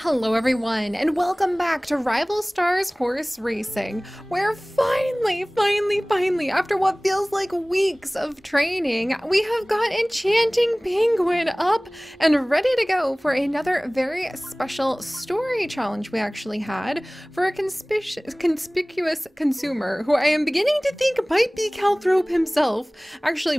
Hello everyone, and welcome back to Rival Stars Horse Racing, where finally, finally, finally, after what feels like weeks of training, we have got Enchanting Penguin up and ready to go for another very special story challenge we actually had for a conspic conspicuous consumer who I am beginning to think might be Calthrope himself, actually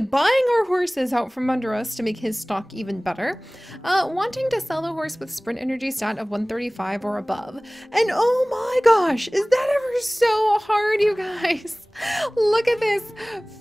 buying our horses out from under us to make his stock even better, uh, wanting to sell a horse with sprint energy stat of 135 or above. And oh my gosh, is that ever so hard, you guys? Look at this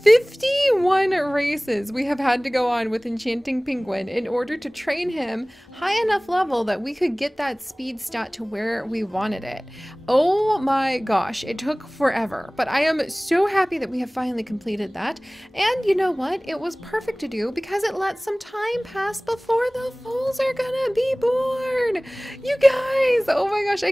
51 races we have had to go on with Enchanting Penguin in order to train him high enough level that we could get that speed stat to where we wanted it. Oh my gosh, it took forever, but I am so happy that we have finally completed that. And you know what? It was perfect to do because it let some time pass before the foals are gonna be born. You guys, oh my gosh, I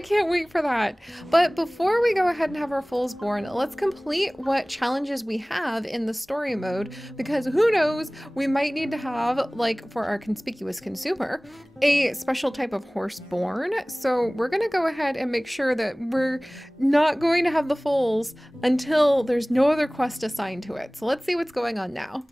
can't wait for that. But before we go ahead and have our foals born, let's complete what challenges we have in the story mode because who knows, we might need to have, like for our conspicuous consumer, a special type of horse born. So we're gonna go ahead and make sure that we're not going to have the foals until there's no other quest assigned to it. So let's see what's going on now.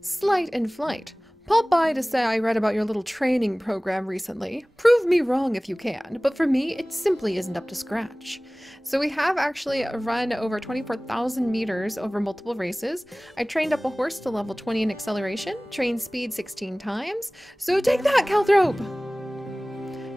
Slight and flight. Pop by to say I read about your little training program recently. Prove me wrong if you can, but for me, it simply isn't up to scratch. So we have actually run over 24,000 meters over multiple races. I trained up a horse to level 20 in acceleration, trained speed 16 times. So take that, Calthrope!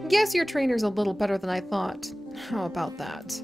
Guess your trainer's a little better than I thought. How about that?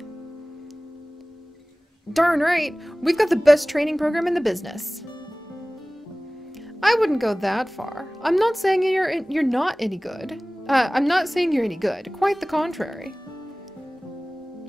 Darn right, we've got the best training program in the business. I wouldn't go that far. I'm not saying you're you're not any good. Uh, I'm not saying you're any good. Quite the contrary.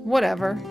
Whatever.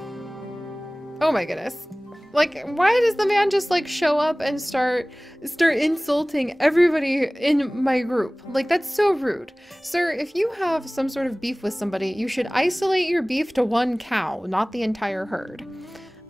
Oh my goodness. Like, why does the man just like show up and start start insulting everybody in my group? Like, that's so rude. Sir, if you have some sort of beef with somebody, you should isolate your beef to one cow, not the entire herd.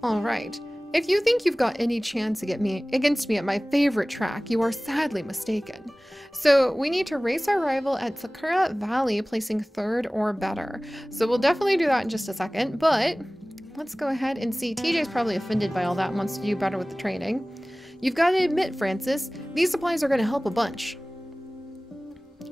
All right. If you think you've got any chance against me, against me at my favorite track, you are sadly mistaken. So we need to race our rival at Sakura Valley, placing third or better. So we'll definitely do that in just a second, but let's go ahead and see. TJ's probably offended by all that and wants to do better with the training. You've got to admit, Francis, these supplies are going to help a bunch.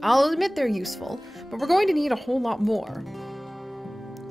I'll admit they're useful, but we're going to need a whole lot more.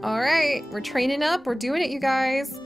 All right, we're training up. We're doing it, you guys.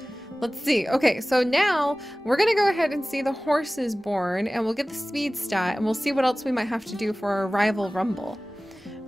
Let's see. Okay, so now we're gonna go ahead and see the horses born and we'll get the speed stat and we'll see what else we might have to do for our rival rumble.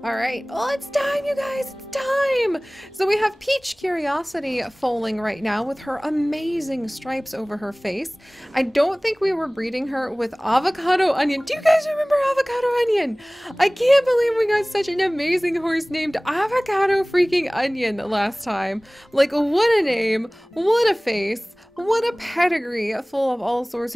All right. Oh, it's time, you guys. It's time. So we have Peach Curiosity foaling right now with her amazing stripes over her face. I don't think we were breeding her with Avocado Onion. Do you guys remember Avocado Onion? I can't believe we got such an amazing horse named Avocado freaking Onion last time. Like, what a name. What a face. What a pedigree full of all sorts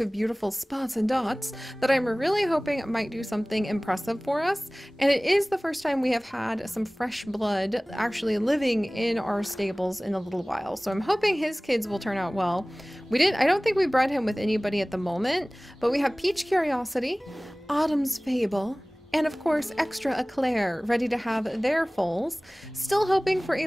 of beautiful spots and dots that I'm really hoping might do something impressive for us. And it is the first time we have had some fresh blood actually living in our stables in a little while. So I'm hoping his kids will turn out well. We didn't, I don't think we bred him with anybody at the moment, but we have Peach Curiosity, Autumn's Fable, and of course Extra Eclair, ready to have their foals. Still hoping for a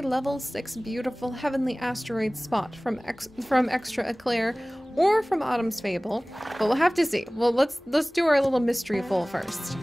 level 6 beautiful heavenly asteroid spot from ex from Extra Eclair or from Autumn's Fable, but we'll have to see. Well, let's let's do our little mystery foal first.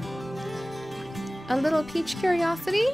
A little peach curiosity?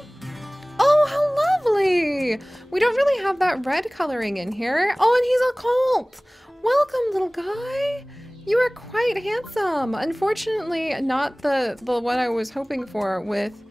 Oh, how lovely! We don't really have that red coloring in here. Oh, and he's a colt! Welcome, little guy! You are quite handsome. Unfortunately, not the, the one I was hoping for with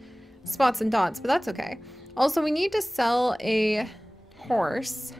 spots and dots, but that's okay. Also, we need to sell a horse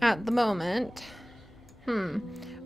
at the moment. Hmm.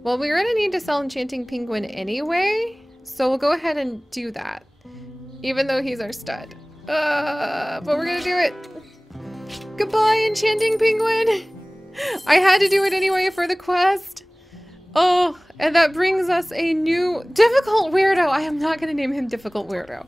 Well, we're going to need to sell Enchanting Penguin anyway, so we'll go ahead and do that, even though he's our stud. Uh, but we're going to do it. Goodbye, Enchanting Penguin. I had to do it anyway for the quest. Oh, and that brings us a new difficult weirdo. I am not going to name him difficult weirdo.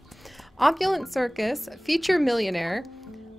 Opulent Circus, Feature Millionaire.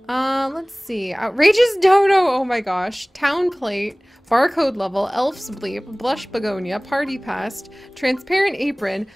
Uh, let's see. Outrageous Dodo. Oh my gosh. Town Plate. Barcode Level. Elf's Bleep. Blush Begonia. Party Past. Transparent Apron.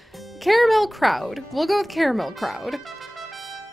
Caramel Crowd. We'll go with Caramel Crowd.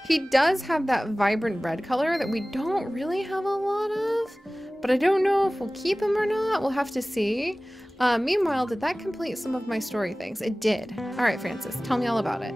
He does have that vibrant red color that we don't really have a lot of, but I don't know if we'll keep him or not. We'll have to see. Uh, meanwhile, did that complete some of my story things? It did. All right, Francis, tell me all about it.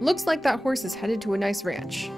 Looks like that horse is headed to a nice ranch.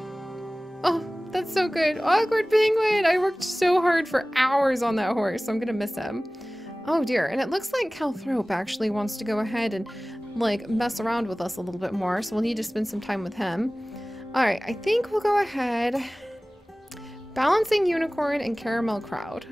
Oh, that's so good. Awkward penguin! I worked so hard for hours on that horse, so I'm gonna miss him. Oh dear, and it looks like Calthrope actually wants to go ahead and like mess around with us a little bit more, so we'll need to spend some time with him. Alright, I think we'll go ahead. Balancing Unicorn and Caramel Crowd.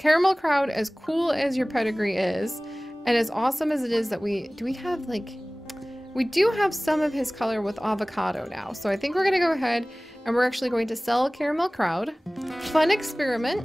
Caramel Crowd, as cool as your pedigree is, and as awesome as it is that we... Do we have, like... We do have some of his color with avocado now, so I think we're going to go ahead and we're actually going to sell Caramel Crowd. Fun experiment.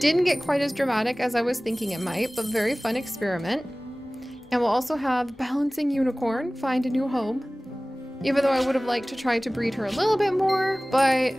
Didn't get quite as dramatic as I was thinking it might, but very fun experiment. And we'll also have Balancing Unicorn find a new home. Even though I would have liked to try to breed her a little bit more, but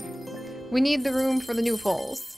we need the room for the new foals.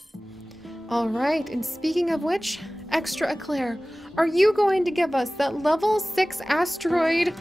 Alright, and speaking of which, Extra Eclair, are you going to give us that level 6 asteroid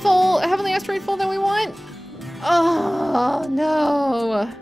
full, heavenly asteroid full that we want? Oh, no.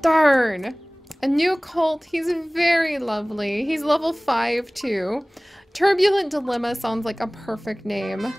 Darn. A new cult. He's very lovely. He's level 5 too. Turbulent Dilemma sounds like a perfect name.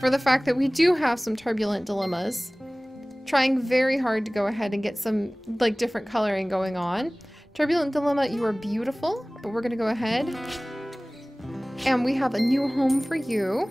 For the fact that we do have some turbulent dilemmas. Trying very hard to go ahead and get some like different coloring going on. Turbulent Dilemma, you are beautiful, but we're gonna go ahead. And we have a new home for you.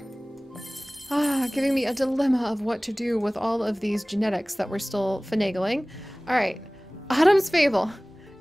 Ah, giving me a dilemma of what to do with all of these genetics that we're still finagling. All right, Autumn's Fable.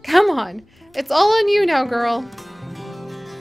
Come on. It's all on you now, girl.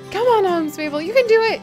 Come on, Autumn's Fable. You can do it.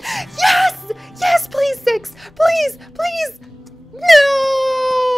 Yes! Yes, please, six. Please, please. No!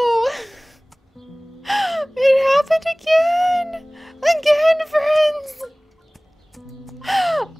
It happened again. Again, friends.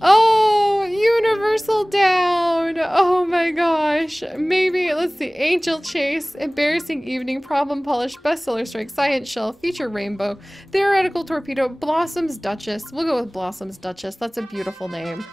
Oh, Universal down. Oh my gosh. Maybe, let's see. Angel Chase, Embarrassing Evening, Problem Polish, Bestseller Strike, Science Shell, Feature Rainbow, Theoretical Torpedo, Blossoms Duchess. We'll go with Blossoms Duchess. That's a beautiful name.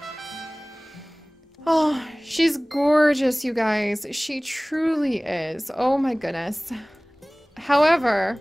Oh, she's gorgeous, you guys. She truly is. Oh my goodness. However,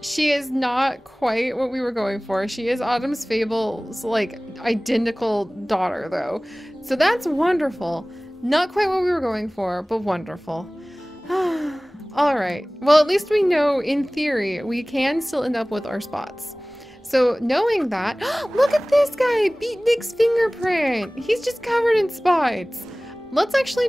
she is not quite what we were going for. She is Autumn's Fable's, like, identical daughter, though. So that's wonderful. Not quite what we were going for, but wonderful. Alright. Well, at least we know, in theory, we can still end up with our spots. So knowing that, look at this guy, Beatnik's fingerprint. He's just covered in spots. Let's actually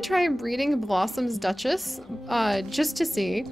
try breeding Blossom's Duchess, uh, just to see.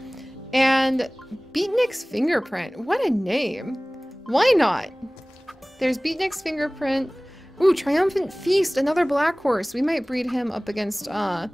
And Beatnik's Fingerprint. What a name. Why not? There's Beatnik's Fingerprint. Ooh, Triumphant Feast, another black horse. We might breed him up against uh,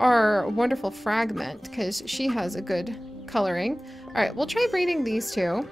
our wonderful Fragment because she has a good coloring. All right, we'll try breeding these two.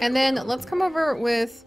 And then let's come over with,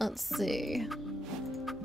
let's see.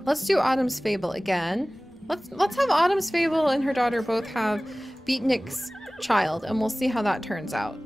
Let's do Autumn's Fable again. Let's let's have Autumn's Fable and her daughter both have Beatnik's child, and we'll see how that turns out.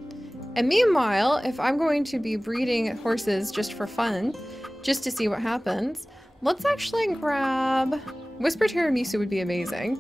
And meanwhile, if I'm going to be breeding horses just for fun, just to see what happens, let's actually grab... Whisper Tiramisu would be amazing.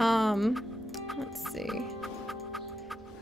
Um, let's see.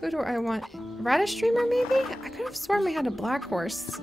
Who do I want? Radish Dreamer, maybe? I could have sworn we had a black horse.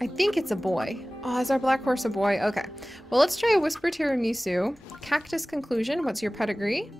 I think it's a boy. Oh, is our black horse a boy? Okay. Well, let's try a Whisper Tiramisu. Cactus Conclusion, what's your pedigree?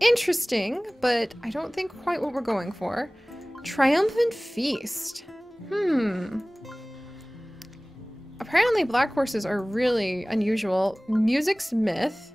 Interesting, but I don't think quite what we're going for. Triumphant Feast. Hmm. Apparently black horses are really unusual. Music's Myth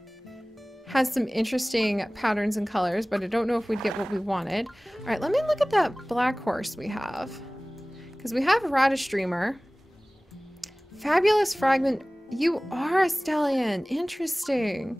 has some interesting patterns and colors, but I don't know if we'd get what we wanted. All right, let me look at that black horse we have. Because we have Radish Dreamer. Fabulous Fragment. You are a stallion. Interesting.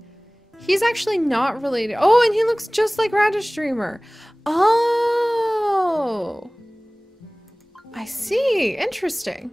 He's actually not related. Oh, and he looks just like Radish Dreamer. Oh. I see. Interesting.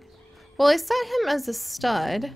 Well, I set him as a stud.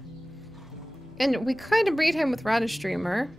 And we kind of breed him with Radish Dreamer.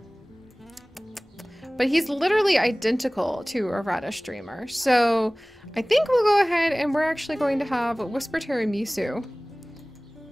But he's literally identical to a Radish Dreamer. So I think we'll go ahead and we're actually going to have Whisper Tiramisu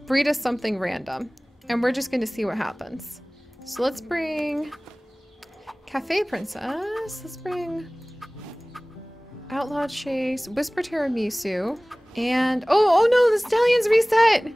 breed us something random. And we're just going to see what happens. So let's bring Cafe Princess. Let's bring Outlaw Chase, Whisper Tiramisu, and oh, oh no, the Stallions reset!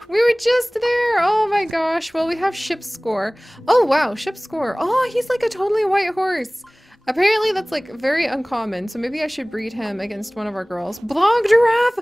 We were just there! Oh my gosh. Well, we have Ship Score. Oh wow, Ship Score. Oh, he's like a totally white horse. Apparently that's like very uncommon, so maybe I should breed him against one of our girls. Blog Giraffe!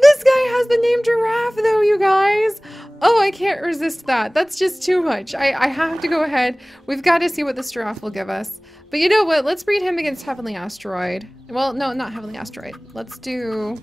This guy has the name Giraffe though, you guys! Oh, I can't resist that. That's just too much. I, I have to go ahead. We've got to see what this giraffe will give us. But you know what? Let's breed him against Heavenly Asteroid. Well, no, not Heavenly Asteroid. Let's do...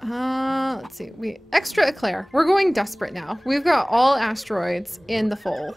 Uh, let's see. We extra eclair. We're going desperate now. We've got all asteroids in the fold.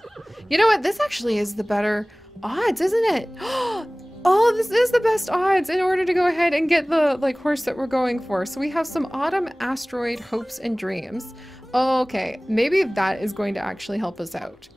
You know what? This actually is the better odds, isn't it? Oh, this is the best odds in order to go ahead and get the like horse that we're going for. So we have some autumn asteroid hopes and dreams. Okay, maybe that is going to actually help us out.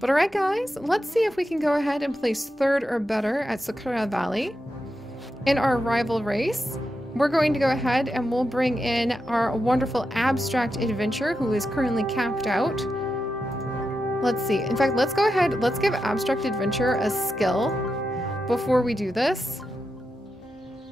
But all right, guys, let's see if we can go ahead and place third or better at Sakura Valley in our rival race. We're going to go ahead and we'll bring in our wonderful abstract adventure who is currently capped out. Let's see. In fact, let's go ahead. Let's give Abstract Adventure a skill before we do this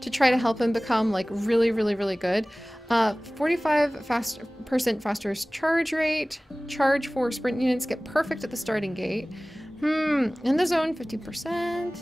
to try to help him become like really, really, really good. Uh, 45 fast percent faster charge rate, charge for sprint units, get perfect at the starting gate. Hmm, in the zone, 50%.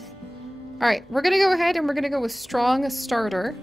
All right, we're gonna go ahead and we're gonna go with strong starter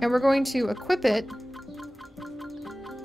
and we're going to equip it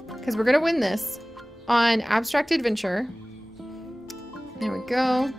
because we're gonna win this on abstract adventure there we go.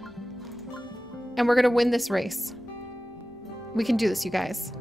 And we're gonna win this race. We can do this, you guys.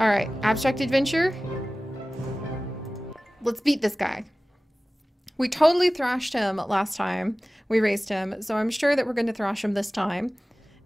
Alright, Abstract Adventure. Let's beat this guy. We totally thrashed him last time we raced him, so I'm sure that we're going to thrash him this time.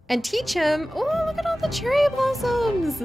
And teach him... Oh, look at all the cherry blossoms!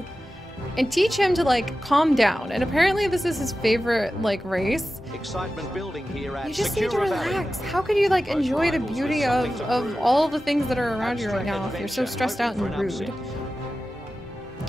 And teach him to like calm down. And apparently this is his favorite like race. Excitement building here at you just need to relax. How could you like enjoy the beauty of, of all the things that are around you right now if you're so stressed out and rude?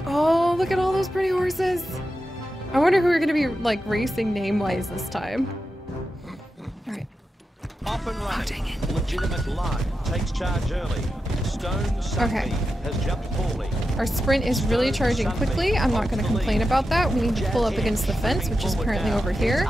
Oh, look at all those pretty horses. I wonder who we're gonna be like racing name-wise this time. Alright. Up and oh, running. Oh, dang it. Legitimate line takes charge early. Okay. Our sprint is really charging quickly. I'm not going to complain about that. We need to pull up against the fence, which is currently over here.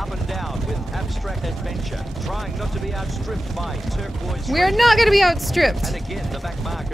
We are not going to be outstripped.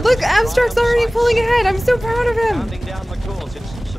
Look, Abstract's already pulling ahead. I'm so proud of him.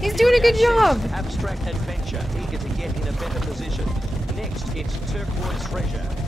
He's doing a good job. Abstract Adventure, eager to get in a better position. Next, it's Turquoise Treasure.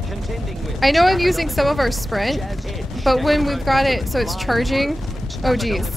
I know I'm using some of our sprint, but when we've got it so it's charging, oh geez.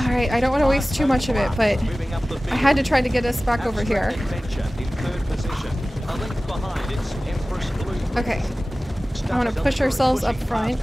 Alright, I don't want to waste too much of it, but I had to try to get us back over here. Okay. I want to push ourselves up front.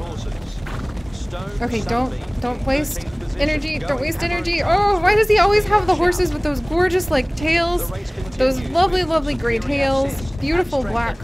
Okay, don't don't waste energy. Don't waste energy. Oh, why does he always have the horses with those gorgeous, like, tails? Those lovely, lovely gray tails. Beautiful black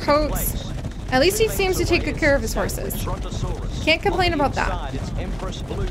coats. At least he seems to take good care of his horses. Can't complain about that.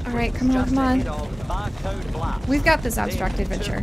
Alright, come on, come on. We've got this abstract adventure.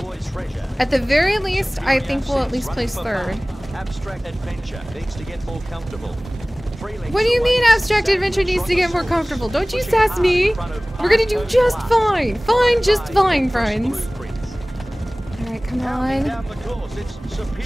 At the very least, I think we'll at least place third. Abstract adventure needs to get more comfortable. What do you mean abstract adventure needs to get more comfortable? Don't you sass me! We're gonna do just fine! Fine, just fine, friends! Alright, come on.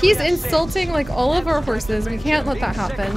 He's insulting like all of our horses. We can't let that happen.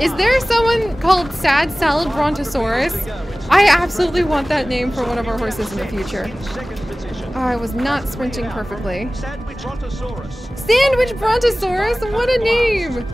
Is there someone called Sad Salad Brontosaurus? I absolutely want that name for one of our horses in the future. Oh, I was not sprinting perfectly. Sandwich Brontosaurus. Sandwich Brontosaurus? What a name!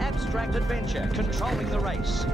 Abstract Adventure controlling the race.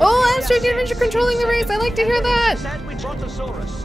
Oh, Abstract Adventure controlling the race. I like to hear that. Sandwich Brontosaurus.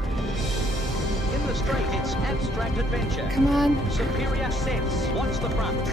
In the straight, it's Abstract Adventure. Come on. Superior sense. Watch the front.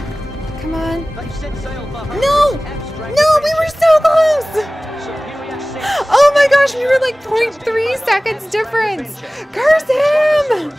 Come on. No! No, we were so close! Oh my gosh, we were like 0.3 seconds difference! Curse him!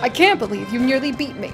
I can't believe you nearly beat me.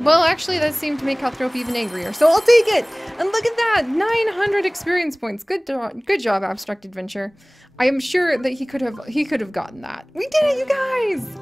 Well, actually, that seemed to make Calthrope even angrier, so I'll take it! And look at that! 900 experience points. Good, good job, Abstract Adventure. I am sure that he could have he could have gotten that. We did it, you guys!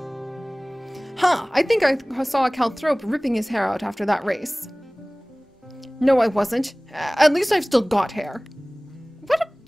Huh, I think I saw Calthrope ripping his hair out after that race. No, I wasn't. At least I've still got hair.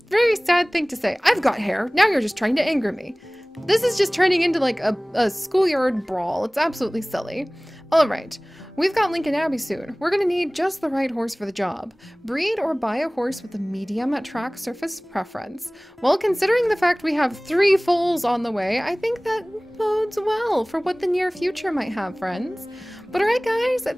Very sad thing to say. I've got hair. Now you're just trying to anger me. This is just turning into like a, a schoolyard brawl. It's absolutely silly. All right. We've got Lincoln Abbey soon. We're gonna need just the right horse for the job. Breed or buy a horse with a medium track surface preference. Well, considering the fact we have three foals on the way, I think that bodes well for what the near future might have, friends. But alright guys,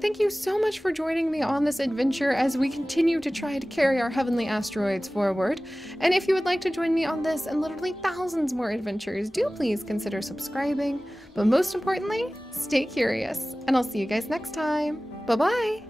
thank you so much for joining me on this adventure as we continue to try to carry our heavenly asteroids forward. And if you would like to join me on this and literally thousands more adventures, do please consider subscribing. But most importantly, stay curious. And I'll see you guys next time. Bye-bye!